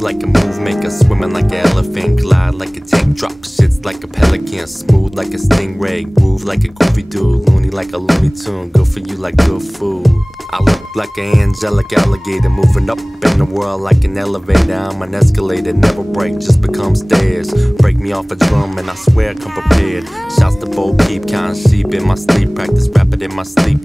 like a move maker, swimming like an elephant, glide like a tank, drop shits like a pelican, smooth like a stingray, groove like a goofy dude, loony like a Looney Tune, good for you like good food. I look like an angelic alligator, moving up in the world like an elevator. I'm an escalator, never break, just become stairs. Break me off a drum and I swear come prepared. Shouts to Bo Peep, counting sheep in my sleep, practice rapping in my sleep,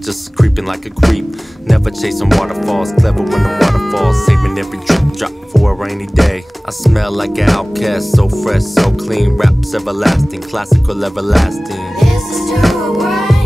just creeping like a creep. Never chasing waterfalls, clever when the water falls, saving every drip drop for a rainy day. I smell like an outcast, so fresh, so clean. Raps everlasting, classical everlasting. This is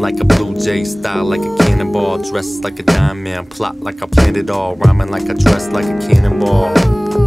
like a blue jay, style like a cannonball, dressed like a diamond, plot like I planned it all, rhyming like I dressed like a cannonball.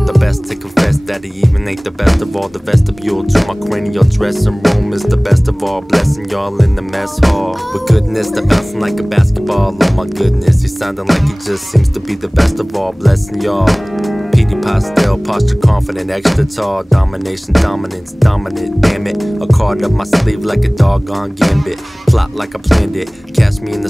The best to confess that he even ain't the best of all. The vestibule to my cranial dressing room is the best of all. Blessing y'all in the mess hall. With goodness, the bouncing like a basketball. Oh my goodness, he sounding like he just seems to be the best of all. Blessing y'all. Petey Pastel, posture confident, extra tall, domination, dominance, dominant, damn it. A card up my sleeve like a doggone gambit. Plot like I planned it. Catch me in the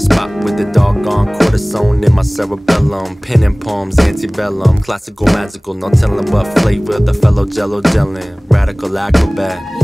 spot with the doggone cortisone in my cerebellum. Pen and palms, antebellum. Classical, magical, no telling what flavor the fellow jello gelling. Radical acrobat.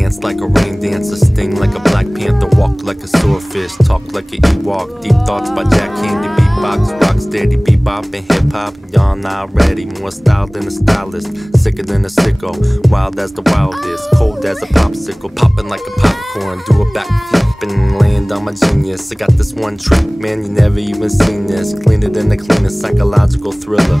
Like a rain dancer, sting like a black panther, walk like a swordfish, talk like an Ewok. Deep thoughts by Jack Handey, beatbox, rock steady, bebop and hip hop. Y'all not ready, more style than a stylist, sicker than a sicko, wild as the wildest, cold as a popsicle, popping like a popcorn. Do a backflip and land on my genius. I got this one trick, man, you never even seen this. Cleaner than the cleanest psychological thriller.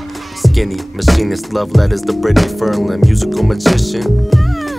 Skinny, machinist, love letters the Brittany Furlan, musical magician.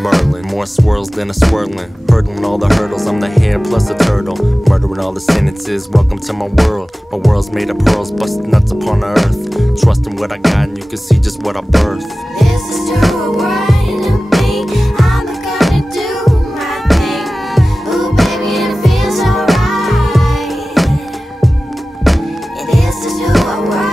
Merlin, more swirls than a swirling. Hurdling all the hurdles, I'm the hare plus a turtle. Murdering all the sentences, welcome to my world. My world's made of pearls, busting nuts upon the earth. Trust in what I got, and you can see just what I birthed. This is too bright